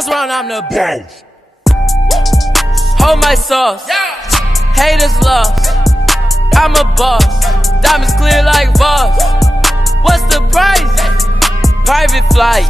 That's why I'm the boss. Hold my sauce. Haters lost. I'm a boss. Diamonds clear like Voss. What's the price? Private flight.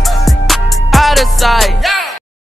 Out of sight.